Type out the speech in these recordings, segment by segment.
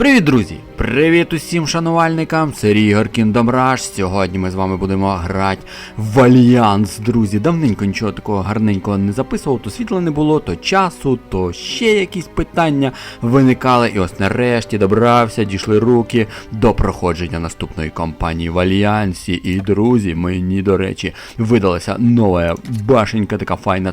Привіт, друзі! Привіт усім шанувальникам! Це Ігор Kingdom. Сьогодні ми з вами будемо грати в Альянс, друзі. Давненько нічого такого гарненького не записував, то світла не було, то часу, то ще якісь питання виникали. І ось нарешті добрався, дійшли руки до проходження наступної кампанії в Альянсі. І, друзі, мені, до речі, видалася нова башенька, така файна,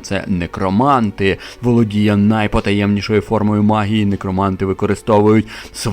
це некроманти. Володіє найпотаємнішою формою магії. Некроманти використовують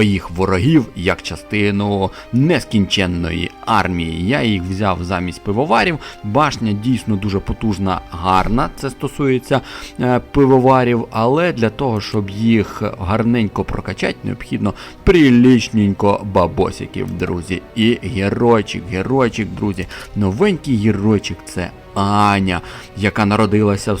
своїх ворогів як частину нескінченної армії. Я їх взяв замість пивоварів. Башня дійсно дуже потужна, гарна. Це стосується е, пивоварів, але для того, щоб їх гарненько прокачати, необхідно прилічненько бабосиків, друзі. І геройчик, геройчик, друзі. Новенький геройчик це Аня, яка народилася в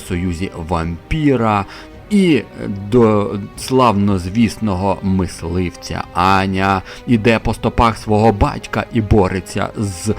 союзі вампіра. І до славнозвісного мисливця Аня іде по стопах свого батька і бореться з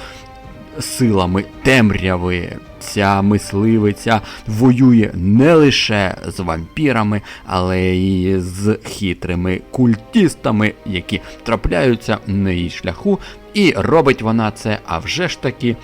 силами темряви. Ця мисливиця воює не лише з вампірами, але й з хитрими культістами, які трапляються на її шляху. І робить вона це, а вже ж таки.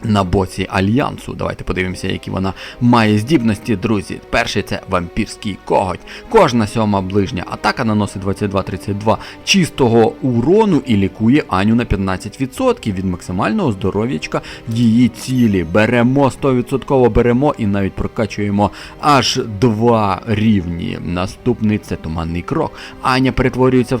На боці альянсу. Давайте подивимося, які вона має здібності, друзі. Перший це вампірський коготь. Кожна сьома ближня атака наносить 22-32 чистого урону і лікує Аню на 15% від максимального здоров'ячка її цілі. Беремо 100% беремо і навіть прокачуємо аж два рівні. Наступний це туманний крок. Аня перетворюється в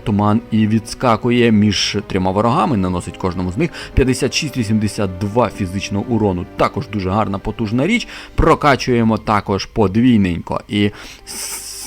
туман і відскакує між трьома ворогами, наносить кожному з них 56-82 фізичного урону. Також дуже гарна потужна річ. Прокачуємо також подвійненько. І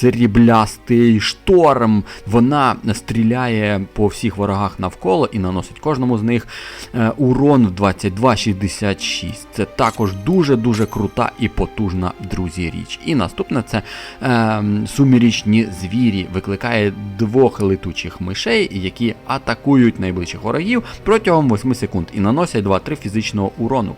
сріблястий шторм. Вона стріляє по всіх ворогах навколо і наносить кожному з них е, урон в 22,66. Це також дуже-дуже крута і потужна, друзі, річ. І наступне це е, сумірічні звірі. Викликає двох летучих мишей, які атакують найближчих ворогів протягом 8 секунд і наносять 2-3 фізичного урону.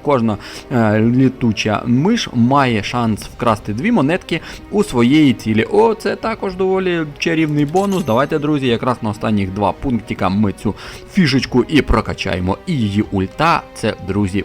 Кожна е, літуча миш має шанс вкрасти дві монетки у своєї цілі. О, це також доволі чарівний бонус. Давайте, друзі, якраз на останніх два пунктика ми цю фішечку і прокачаємо. І її ульта це, друзі,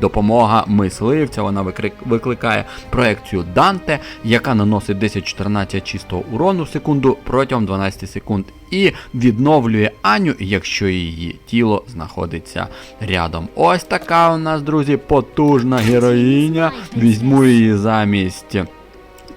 допомога мисливця. Вона викликає проекцію Данте, яка наносить 10-14 чистого урону в секунду протягом 12 секунд. І відновлює Аню, якщо її тіло знаходиться рядом. Ось така у нас, друзі, потужна героїня. Візьму її замість.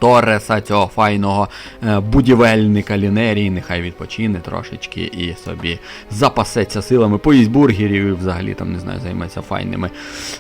Тореса, цього файного е, будівельника лінерії, нехай відпочине трошечки і собі запасеться силами, поїсть бургерів і взагалі там, не знаю, займеться файними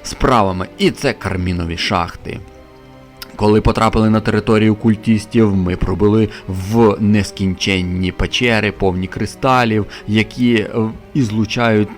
справами. І це кармінові шахти. Коли потрапили на територію культістів, ми пробили в нескінченні печери, повні кристалів, які е, ізлучають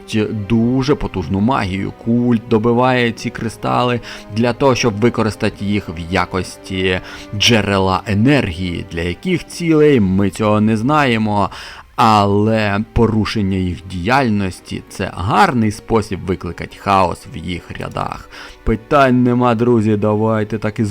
дуже потужну магію. Культ добиває ці кристали для того, щоб використати їх в якості джерела енергії, для яких цілей ми цього не знаємо. Але порушення їх діяльності це гарний спосіб викликати хаос в їх рядах. Питань нема, друзі, давайте так і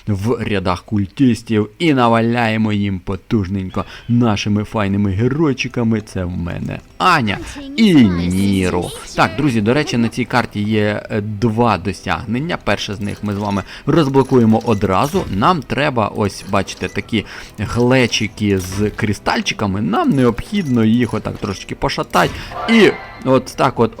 в рядах культистів і наваляємо їм потужненько нашими файними геройчиками. Це в мене Аня і Ніру. Так, друзі, до речі, на цій карті є е, два досягнення. Перше з них ми з вами розблокуємо одразу. Нам треба, ось, бачите, такі глечики з кристальчиками. Нам необхідно їх отак трошечки пошатати і от так от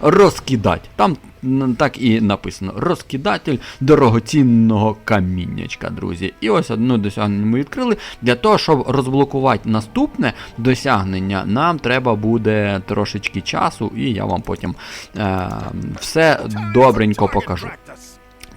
розкидати. Там так і написано: розкидатель дорогоцінного каміннячка, друзі. І ось одне досягнення ми відкрили. Для того, щоб розблокувати наступне досягнення, нам треба буде трошечки часу, і я вам потім е, все добренько покажу.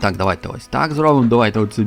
Так, давайте ось так зробимо. Давайте оце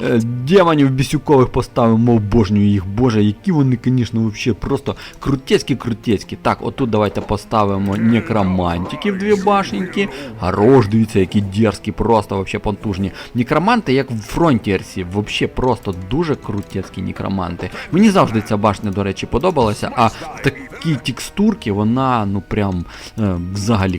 е, демонів бісюкових поставимо, обожнюю їх. Боже, які вони, звісно, вообще просто крутецькі-крутецькі. Так, отут давайте поставимо некромантиків дві башеньки. Хорош, дивіться, які дерзкі, просто вообще потужні. Некроманти, як в фронтірсі, вообще просто дуже крутецькі некроманти. Мені завжди ця башня, до речі, подобалася, а такі текстурки, вона, ну прям е, взагалі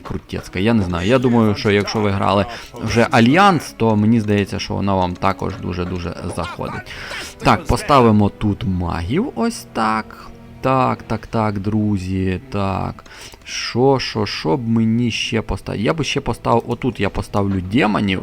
крутецька. Я не знаю. Я думаю, що якщо ви грали вже Альянс, то мені здається, що вона вам також дуже-дуже заходить. Так, поставимо тут магів ось так. Так, так, так, друзі. Так. Що, що, що б мені ще поставити? Я би ще поставив. Отут я поставлю демонів.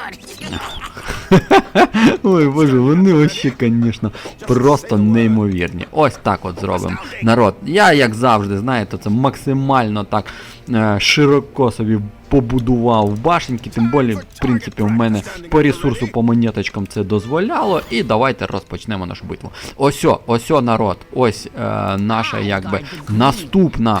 Ой, боже, вони вообще, звісно, просто неймовірні. Ось так от зробимо. Народ. Я, як завжди, знаєте, це максимально так е, широко собі побудував башеньки, тим більше, в принципі, в мене по ресурсу, по монеточкам це дозволяло. І давайте розпочнемо нашу битву. Ось, ось народ. Ось е, наша якби наступна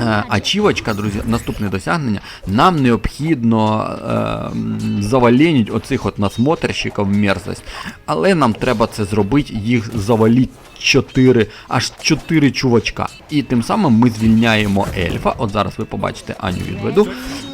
е, ачівочка, друзі, наступне досягнення. Нам необхідно е, завалініть оцих от насмотрщиків мерзость. Але нам треба це зробити, їх заваліть 4, аж 4 чувачка. І тим самим ми звільняємо ельфа. От зараз ви побачите Аню відведу.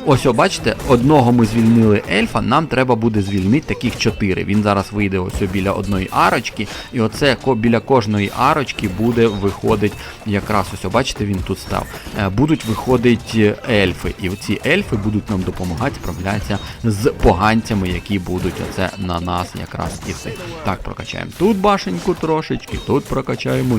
Ось, бачите, одного ми звільнили ельфа, нам треба буде звільнити таких 4. Він зараз вийде ось біля одної арочки, і оце біля кожної арочки буде виходить якраз ось, о, бачите, він тут став. Е, Будуть виходити ельфи, і ці ельфи будуть нам допомагати справлятися з поганцями, які будуть оце на нас якраз іти. Так, прокачаємо тут башеньку трошечки, тут прокачаємо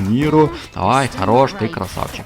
Ніру. Давай, хорош, ти красавчик.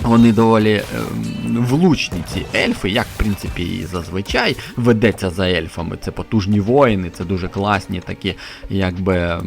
Вони доволі ем, влучні ці ельфи, як в принципі і зазвичай ведеться за ельфами. Це потужні воїни, це дуже класні такі, якби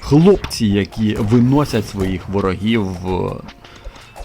хлопці, які виносять своїх ворогів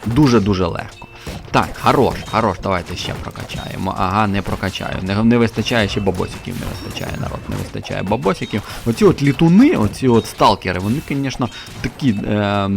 дуже-дуже легко. Так, хорош, хорош, давайте ще прокачаємо. Ага, не прокачаю. Не, не вистачає ще бабосиків, не вистачає народ, не вистачає бабосиків. Оці от літуни, оці от сталкери, вони, звісно, такі е,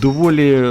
доволі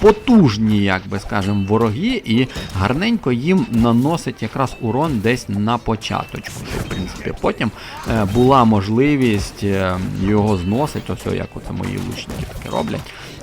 потужні, як би скажемо, вороги, і гарненько їм наносить якраз урон десь на початочку. В принципі, потім е, була можливість е, його зносити, ось як оце мої лучники таке роблять.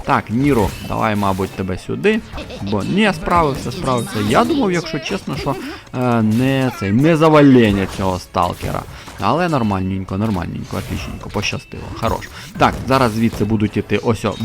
Так, Ніро, давай, мабуть, тебе сюди. Бо ні, справився, справився. Я думав, якщо чесно, що е, не цей не завалення цього сталкера. Але нормальненько, нормальненько, отлічненько, пощастило. Хорош. Так, зараз звідси будуть іти ось о.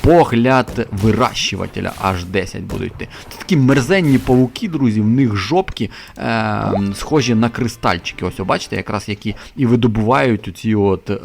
Погляд вирощувателя аж 10 будуть йти. Це такі мерзенні павуки, друзі, в них жопки е, схожі на кристальчики. Ось, бачите, якраз які і видобувають оці от е,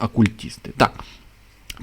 окультісти. Так.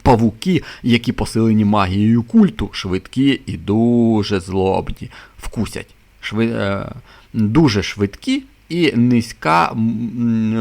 Павуки, які посилені магією культу, швидкі і дуже злобні. Вкусять. Шви... е, Дуже швидкі і низька,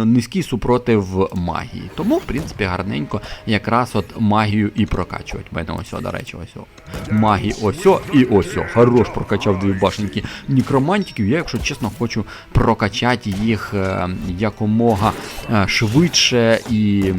низький супротив магії. Тому, в принципі, гарненько якраз от магію і прокачувати. У мене ось, до речі, ось. о. Магії ось і ось. о. Хорош прокачав дві башеньки нікромантиків. Я, якщо чесно, хочу прокачати їх е, якомога е, швидше і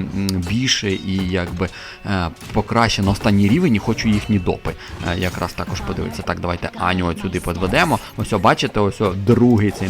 більше, і якби е, покраще на останній рівень і хочу їхні допи. Якраз також подивитися. Так, давайте Аню от сюди подведемо. Ось, бачите, ось другий цей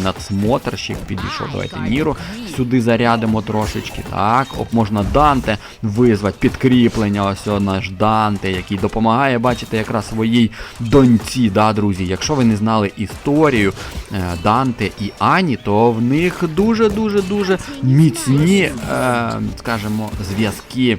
надсмотрщик підійшов. Давайте Ніру сюди зарядимо трошечки. Так, оп, можна Данте визвати, підкріплення. Ось наш Данте, який допомагає, бачите, якраз своїй доньці, да, друзі. Якщо ви не знали історію е, Данте і Ані, то в них дуже-дуже дуже міцні, е, скажімо, зв'язки.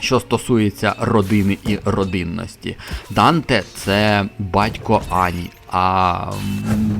Що стосується родини і родинності, Данте це батько Ані. А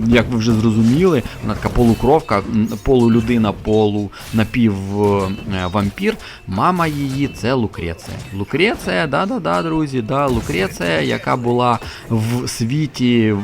як ви вже зрозуміли, вона така полукровка, полулюдина, полу напіввампір. Мама її це Лукреція. Лукреція, да-да-да, друзі, да, Лукреція, яка була в світі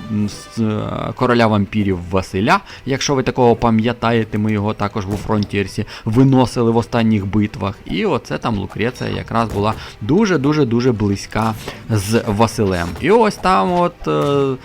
е, короля вампірів Василя. Якщо ви такого пам'ятаєте, ми його також у Фронтірсі виносили в останніх битвах. І оце там Лукреція якраз була дуже-дуже дуже близька з Василем. І ось там от е,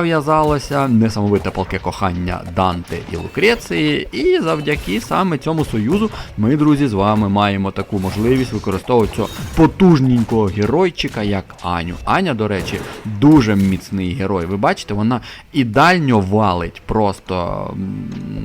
зав'язалося несамовите палке кохання Данте і Лукреції. І завдяки саме цьому союзу ми, друзі, з вами маємо таку можливість використовувати цього потужненького геройчика, як Аню. Аня, до речі, дуже міцний герой. Ви бачите, вона ідеально валить, просто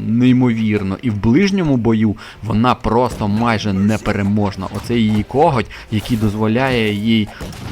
неймовірно. І в ближньому бою вона просто майже непереможна. Оце її коготь, який дозволяє їй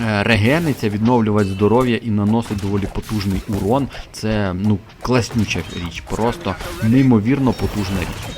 е, регениться, відновлювати здоров'я і наносить доволі потужний урон. Це ну класнюча річ, просто неймовірно потужна річ.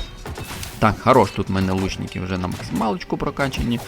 Так, хорош, тут в мене лучники вже на максималочку прокачані.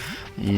І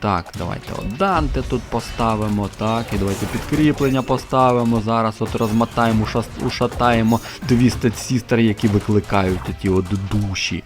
так, давайте от Данте тут поставимо. Так, і давайте підкріплення поставимо. Зараз от розмотаємо, ушатаємо Twisted Sister, які викликають ті от душі.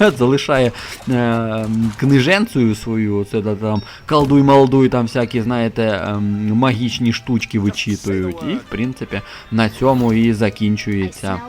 Залишає е, книженцею свою, це да, там колдуй-малдуй, там всякі, знаєте, ем, магічні штучки вичитують. І, в принципі, на цьому і закінчується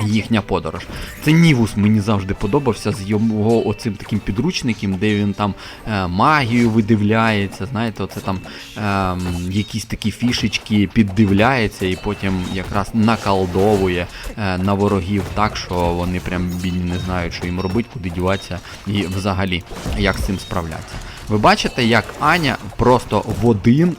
їхня подорож. Це Нівус мені завжди подобався з його оцим таким підручником, де він там е, магію видивляється, знаєте, оце там е, якісь такі фішечки піддивляється і потім якраз накалдовує е, на ворогів так, що вони прям бідні не знають, що їм робити, куди діватися і взагалі як з цим справлятися. Ви бачите, як Аня просто в один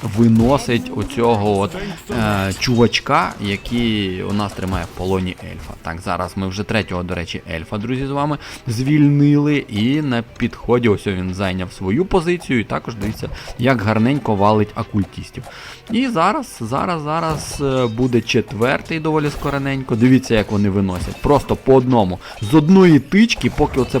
виносить оцього от е, чувачка, який у нас тримає в полоні ельфа. Так, зараз ми вже третього, до речі, ельфа, друзі, з вами звільнили. І на підході ось він зайняв свою позицію. І також дивіться, як гарненько валить окультістів. І зараз, зараз, зараз е, буде четвертий доволі скорененько. Дивіться, як вони виносять. Просто по одному. З одної тички, поки оце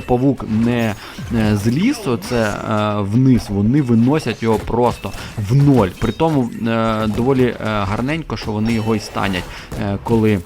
павук не е, зліз, оце е, вниз, вони виносять його просто в ноль. При тому е, доволі е, гарненько, що вони його і станять, е, коли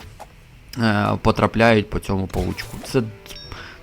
потрапляють по цьому паучку. Це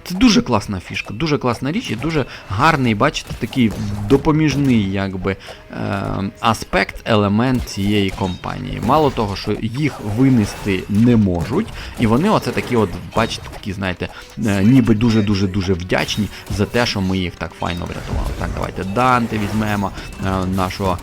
це дуже класна фішка, дуже класна річ і дуже гарний, бачите, такий допоміжний якби, е, аспект, елемент цієї компанії. Мало того, що їх винести не можуть, і вони оце такі, от, бачите, такі, знаєте, е, ніби дуже-дуже дуже вдячні за те, що ми їх так файно врятували. Так, давайте Данте візьмемо е, нашого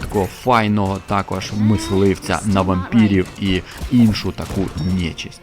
такого файного також мисливця на вампірів і іншу таку нечисть.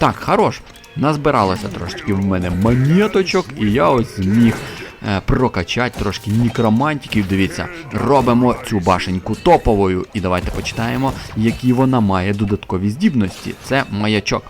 Так, хорош. Назбиралося трошки в мене монеточок, і я ось зміг е, прокачати трошки нікромантиків. Дивіться, робимо цю башеньку топовою. І давайте почитаємо, які вона має додаткові здібності. Це маячок.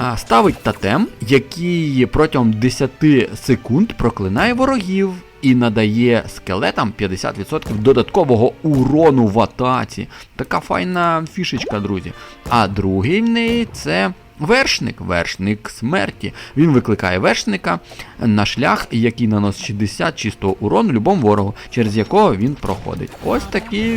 А, Ставить тотем, який протягом 10 секунд проклинає ворогів і надає скелетам 50% додаткового урону в атаці. Така файна фішечка, друзі. А другий в неї це. Вершник, вершник смерті. Він викликає вершника на шлях, який наносить 60 чистого урону любому ворогу, через якого він проходить. Ось такі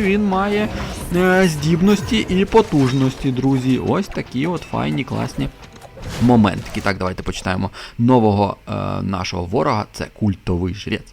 він має е, здібності і потужності, друзі. Ось такі от файні, класні моментики. Так, давайте почитаємо нового е, нашого ворога. Це культовий жрець.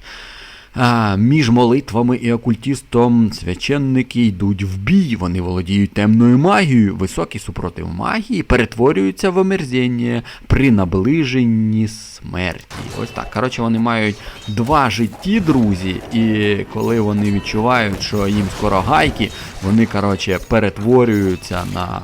А, між молитвами і окультістом священники йдуть в бій, вони володіють темною магією, високий супротив магії перетворюються в омерзіння при наближенні смерті. Ось так. Коротше, вони мають два житті, друзі, і коли вони відчувають, що їм скоро гайки, вони, коротше, перетворюються на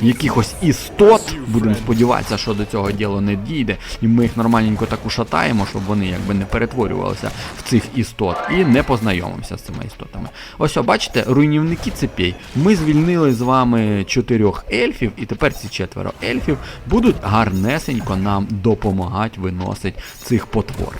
якихось істот. Будемо сподіватися, що до цього діло не дійде, і ми їх нормальненько так ушатаємо, щоб вони якби не перетворювалися в цих істот і не познайомимося з цими істотами. Ось, бачите, руйнівники цепей. Ми звільнили з вами чотирьох ельфів, і тепер ці четверо ельфів будуть гарнесенько нам допомагати виносити цих потвор.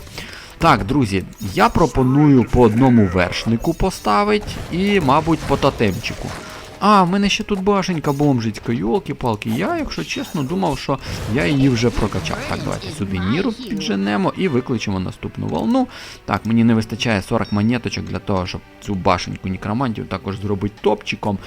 Так, друзі, я пропоную по одному вершнику поставити і, мабуть, по тотемчику. А, в мене ще тут башенька бомжицька, йолки-палки. Я, якщо чесно, думав, що я її вже прокачав. Так, давайте сюди Ніру підженемо і викличемо наступну волну. Так, мені не вистачає 40 монеточок для того, щоб цю башеньку нікромантів також зробити топчиком.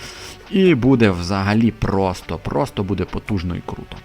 І буде взагалі просто, просто буде потужно і круто.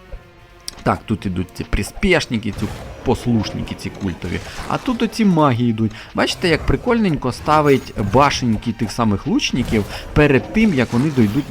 Так, тут ідуть ці приспішники, ці послушники, ці культові. А тут оці маги йдуть. Бачите, як прикольненько ставить башеньки тих самих лучників перед тим, як вони дійдуть,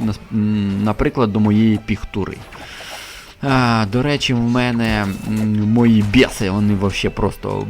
наприклад, до моєї піхтури. До речі, в мене мої біси, вони вообще просто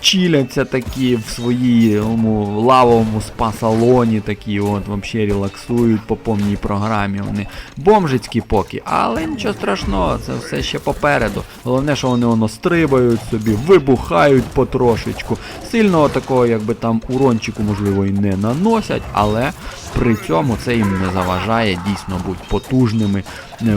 чиляться такі в своєму лавовому спа-салоні, такі от вообще релаксують по повній програмі. Вони бомжицькі поки, але нічого страшного, це все ще попереду. Головне, що вони воно стрибають собі, вибухають потрошечку. Сильного такого, якби там урончику, можливо, і не наносять, але при цьому це їм не заважає дійсно бути потужними е,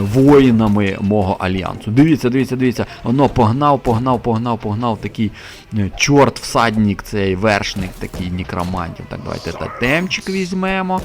воїнами мого альянсу. Дивіться, дивіться, дивіться, воно погнав, погнав, погнав, погнав такий е, чорт всадник, цей вершник такий нікромантів. Так, давайте тотемчик візьмемо.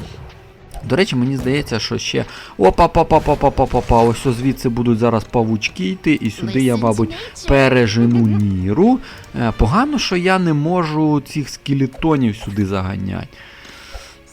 До речі, мені здається, що ще. опа па па па па па па па Ось звідси будуть зараз павучки йти, і сюди я, мабуть, пережену ніру. Е, Погано, що я не можу цих скелетонів сюди заганяти.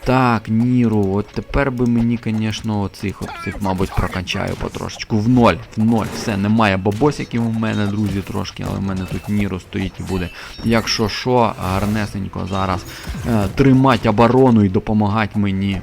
Так, Ніру, от тепер би мені, звісно, оцих, оцих, мабуть, прокачаю потрошечку. В ноль, в ноль. Все, немає бабосиків у мене, друзі, трошки, але в мене тут Ніру стоїть і буде. Якщо що, гарнесенько зараз е, тримати оборону і допомагати мені.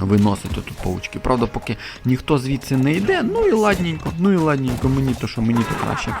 Виносити тут паучки. Правда, поки ніхто звідси не йде, ну і ладненько, ну і ладненько, мені то що мені то краще.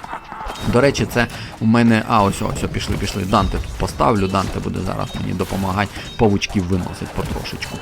До речі, це у мене. А, ось, ось, пішли, пішли. Данте тут поставлю. Данте буде зараз мені допомагати. Павучків виносить потрошечку.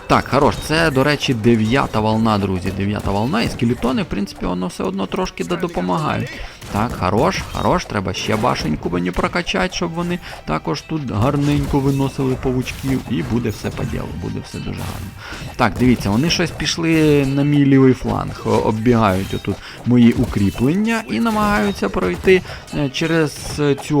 Так, хорош, це, до речі, дев'ята волна, друзі. Дев'ята волна. І скелетони, в принципі, воно все одно трошки допомагають. Так, хорош, хорош, треба ще башеньку мені прокачати, щоб вони також тут гарненько виносили павучків. І буде все по ділу, буде все дуже гарно. Так, дивіться, вони щось пішли на мій лівий фланг, оббігають отут мої укріплення і намагаються пройти е, через е, цю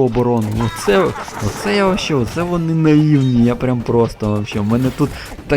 оборону. Оце, оце я вообще, оце вони наївні, я прям просто вообще. У мене тут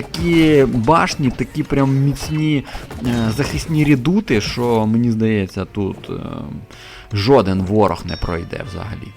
такі башні, такі прям міцні е, захисні рідути, що мені здається, тут е, жоден ворог не пройде взагалі.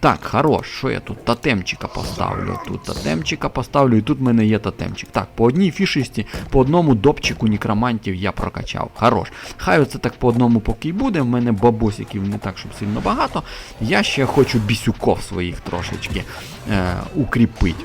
Так, хорош, що я тут тотемчика поставлю. Тут тотемчика поставлю, і тут в мене є тотемчик. Так, по одній фішисті, по одному допчику некромантів я прокачав. Хорош. Хай оце так по одному поки й буде. В мене бабосиків не так, щоб сильно багато. Я ще хочу бісюков своїх трошечки е, укріпити.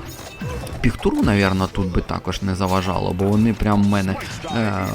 Піхтуру, напевно, тут би також не заважало, бо вони прям в мене е,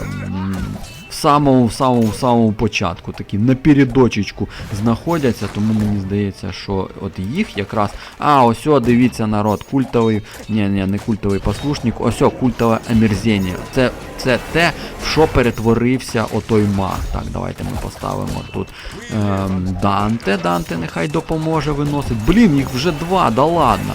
в самому, в самому, в самому початку такі напередочечку знаходяться, тому мені здається, що от їх якраз. А, ось, о, дивіться, народ, культовий, ні, ні, не культовий послушник, ось о, культове омерзення. Це, це те, в що перетворився отой маг. Так, давайте ми поставимо тут ем, Данте. Данте нехай допоможе виносить. Блін, їх вже два, да ладно.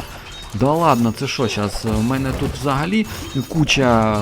Да ладно, це що зараз? У мене тут взагалі куча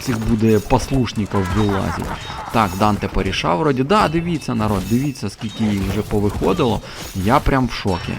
цих буде послушників вилазить. Так, Данте порішав вроді. Да, дивіться, народ, дивіться, скільки їх вже повиходило. Я прям в шокі.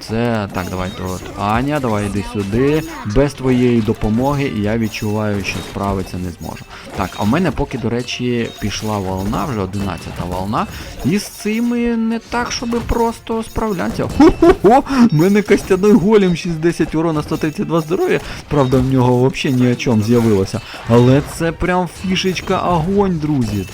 Це так, давайте от. Аня, давай йди сюди. Без твоєї допомоги я відчуваю, що справитися не зможу. Так, а в мене поки, до речі, пішла волна, вже 11-та волна. І з цими не так, щоб просто справлятися. Хо-хо-хо! В мене костяний голем 610 урона 132 здоров'я. Правда, в нього взагалі ні о чому з'явилося. Але це прям фішечка огонь, друзі.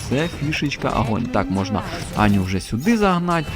Це фішечка огонь. Так, можна Аню вже сюди загнати.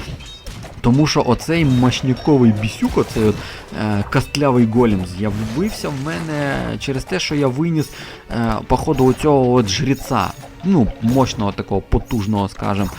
Тому що оцей мощніковий бісюк, оцей от е, костлявий голем з'явився в мене через те, що я виніс е, походу оцього от жреця. Ну, мощного такого потужного, скажем,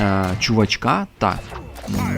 е, чувачка. Так.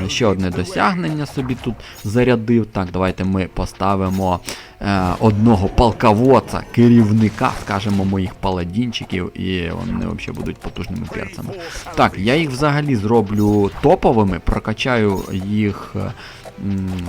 М, Ще одне досягнення собі тут зарядив. Так, давайте ми поставимо е, одного полководця, керівника, скажімо, моїх паладінчиків, і вони взагалі будуть потужними перцями. Так, я їх взагалі зроблю топовими, прокачаю їх. е,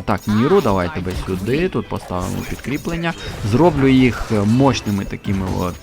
Так, Ніру, давай тебе сюди, тут поставимо підкріплення. Зроблю їх е, мощними такими от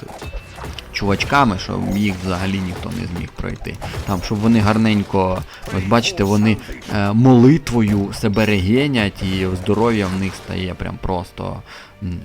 чувачками, щоб їх взагалі ніхто не зміг пройти. Там, щоб вони гарненько, ось бачите, вони е, молитвою себе регенять, і здоров'я в них стає прям просто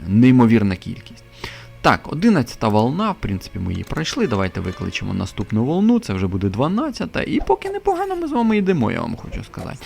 неймовірна кількість. Так, 11 волна, в принципі, ми її пройшли. Давайте викличемо наступну волну, це вже буде 12-та. І поки непогано ми з вами йдемо, я вам хочу сказати.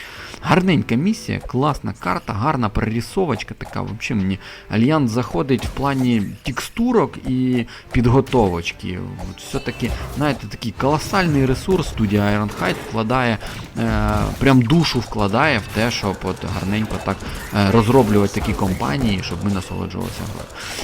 Гарненька місія, класна карта, гарна прорисовочка така. Взагалі мені альянс заходить в плані текстурок і підготовочки. Все-таки, знаєте, такий колосальний ресурс студія Ironhide вкладає, е, прям душу вкладає в те, щоб от гарненько так е, розроблювати такі компанії, щоб ми насолоджувалися.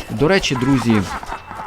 До речі, друзі.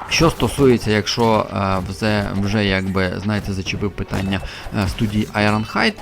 Що стосується, якщо е, вже, вже якби знаєте, зачепив питання е, студії Ironhide,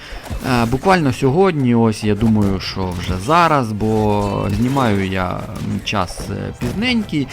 е, буквально сьогодні, ось я думаю, що вже зараз, бо знімаю я час пізненький.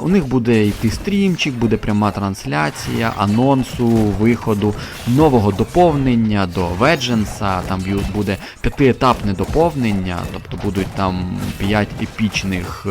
У них буде йти стрімчик, буде пряма трансляція анонсу виходу нового доповнення до Ведженса. Там буде п'ятиетапне доповнення, тобто будуть там 5 епічних.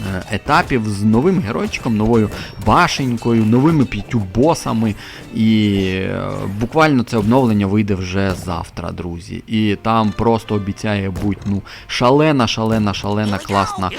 Е, етапів з новим геройчиком, новою башенькою, новими п'ятю босами. І е, буквально це обновлення вийде вже завтра, друзі. І там просто обіцяє бути ну, шалена, шалена, шалена, класна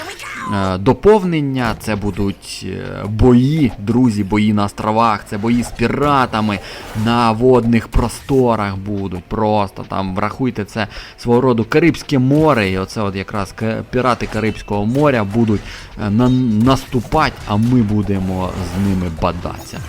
доповнення, це будуть е, бої, друзі, бої на островах, це бої з піратами на водних просторах будуть. Просто там врахуйте це свого роду Карибське море. І оце от якраз пірати Карибського моря будуть е, на, наступати, а ми будемо з ними бадатися.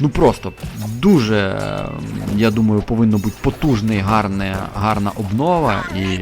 Ну просто дуже, е, я думаю, повинно бути потужний, гарне, гарна обнова і.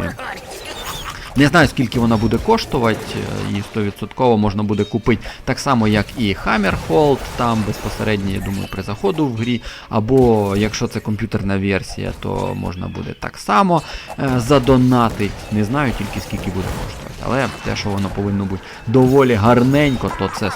Не знаю, скільки вона буде коштувати, е, її 100% можна буде купити так само, як і Hammerhold, там безпосередньо, я думаю, при заходу в грі. Або якщо це комп'ютерна версія, то можна буде так само е, задонатити. Не знаю тільки скільки буде коштувати. Але те, що воно повинно бути доволі гарненько, то це 100%.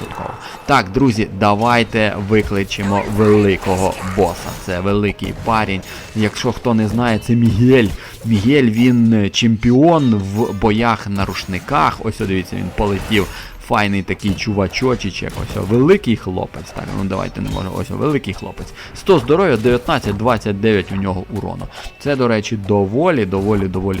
Так, друзі, давайте викличемо великого боса. Це великий парень. Якщо хто не знає, це Мігель. Мігель він е, чемпіон в боях на рушниках. Ось о, дивіться, він полетів. Файний такий чувачочечек, ось великий хлопець. Так, ну давайте не можемо. Ось о, великий хлопець. 100 здоров'я, 19, 29 у нього урону. Це, до речі, доволі, доволі, доволі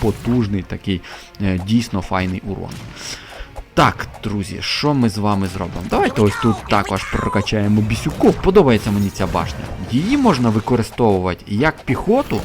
потужний такий е, дійсно файний урон. Так, друзі, що ми з вами зробимо? Давайте ось тут також прокачаємо бісюку. Подобається мені ця башня. Її можна використовувати як піхоту,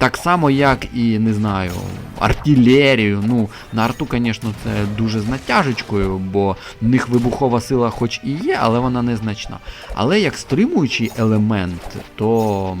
так само, як і, не знаю, артилерію. Ну, на арту, звісно, це дуже з натяжечкою, бо в них вибухова сила хоч і є, але вона незначна. Але як стримуючий елемент, то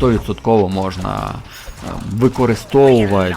100% можна е, використовувати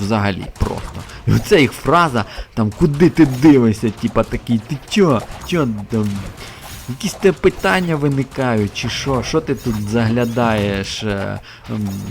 взагалі просто. І оця їх фраза, там, куди ти дивишся, типа такий, ти чо, чо там. Якісь те питання виникають, чи що, що ти тут заглядаєш е,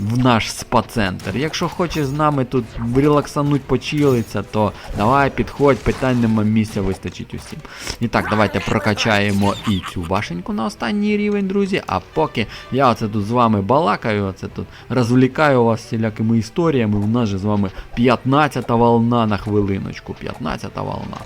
в наш спа-центр. Якщо хочеш з нами тут релаксануть, почилиться, то давай підходь, питань нема місця вистачить усім. І так, давайте прокачаємо і цю башеньку на останній рівень, друзі. А поки я оце тут з вами балакаю, оце тут розвлікаю вас всілякими історіями. У нас же з вами 15-та волна на хвилиночку. 15-та волна.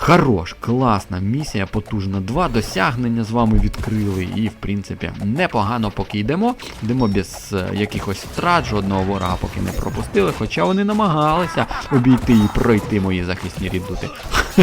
Хорош, класна місія, потужна. Два досягнення з вами відкрили. І, в принципі, непогано поки йдемо. Йдемо без е, якихось втрат, жодного ворога поки не пропустили, хоча вони намагалися обійти і пройти мої захисні рідути.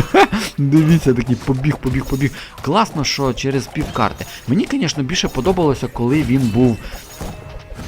Дивіться, такий побіг, побіг, побіг. Класно, що через півкарти. Мені, звісно, більше подобалося, коли він був.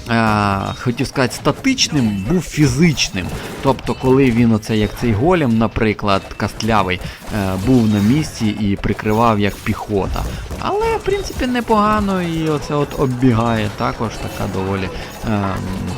Е, хотів сказати, статичним, був фізичним. Тобто, коли він, оце як цей голем, наприклад, кастлявий, е, був на місці і прикривав як піхота. Але, в принципі, непогано і оце от оббігає також така доволі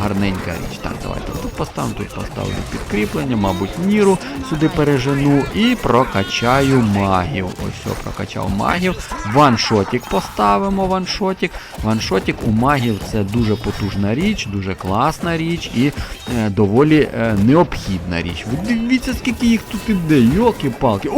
гарненька річ. Так, давайте тут поставимо, тут поставлю підкріплення, мабуть, ніру сюди пережену і прокачаю магів. Ось все, прокачав магів. Ваншотик поставимо, ваншотик. Ваншотик у магів це дуже потужна річ, дуже класна річ і е, доволі е, необхідна річ. Ви дивіться, скільки їх тут іде, йоки-палки.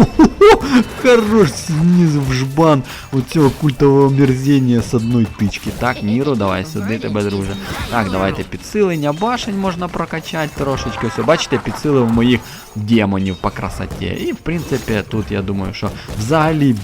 Хорош сніс в жбан оцього культового мерзіння з одної тички. Так, Ніро, давай сюди тебе, друже. Так, давайте підсилення башень можна прокачати трошечки. Ось, бачите, підсилив моїх демонів по красоті. І в принципі тут я думаю, що взагалі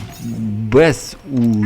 без у...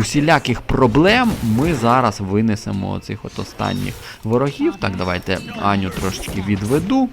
усіляких проблем ми зараз винесемо цих от останніх ворогів. Так, давайте Аню трошечки відведу,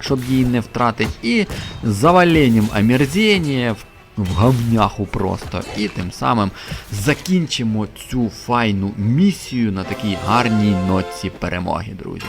щоб її не втратити. І заваленням омерзіння в в говняху просто. І тим самим закінчимо цю файну місію на такій гарній нотці перемоги, друзі.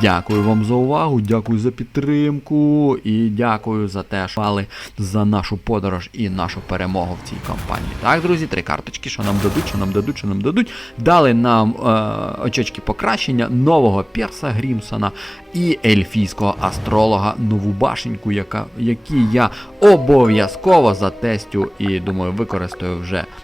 Дякую вам за увагу, дякую за підтримку і дякую за те, що мали за нашу подорож і нашу перемогу в цій кампанії. Так, друзі, три карточки, що нам дадуть, що нам дадуть, що нам дадуть. Дали нам е, очечки покращення нового Перса Грімсона і ельфійського астролога нову башеньку, яка, які я обов'язково затестю і думаю, використаю вже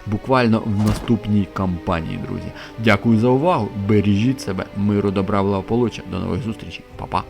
буквально в наступній кампанії, друзі. Дякую за увагу. Бережіть себе, миру, добра, благополуччя. До нових зустрічей. Па-па.